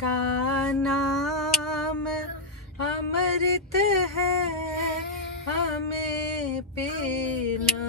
का नाम अमृत है हमें पीना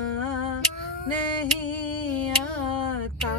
नहीं आता।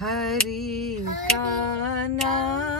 हरी का नाम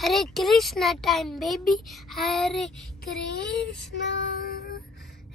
हरे कृष्णा टाइम बेबी हरे कृष्णा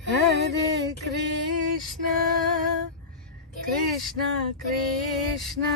हरे कृष्णा कृष्णा कृष्णा.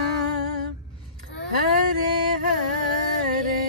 हरे हरे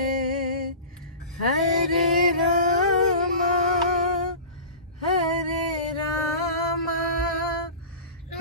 हरे रामा हरे रामा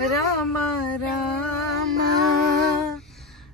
रामा रामा.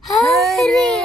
हरे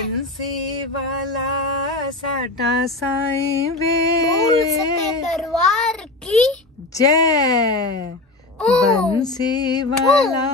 बंसी वाला साडा साईं वे। दरबार की। जय। बंसी वाला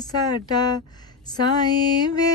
साडा साईं वे।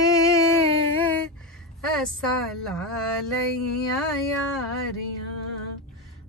ऐसा लालैया यारियाँ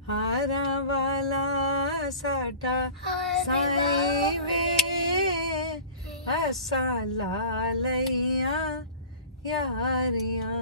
हारा वाला साडा साईं वे। ऐसा लालैया यारियाँ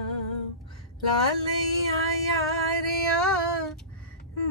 लालैया यारियाँ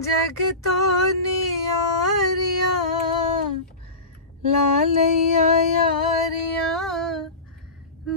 जग तो नियारियाँ लालैया यारियाँ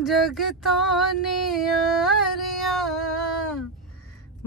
जग तो नियारियाँ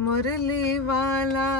मुरली वाला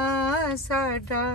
साडा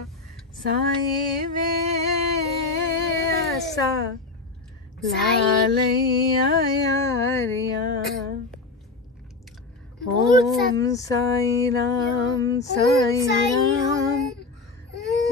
साईं वे ऐसा लालैया यारियाँ। Om Sai Ram Sai Ram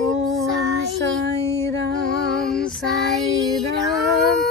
Om Sai Ram Sai Ram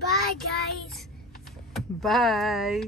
Bye, guys. Bye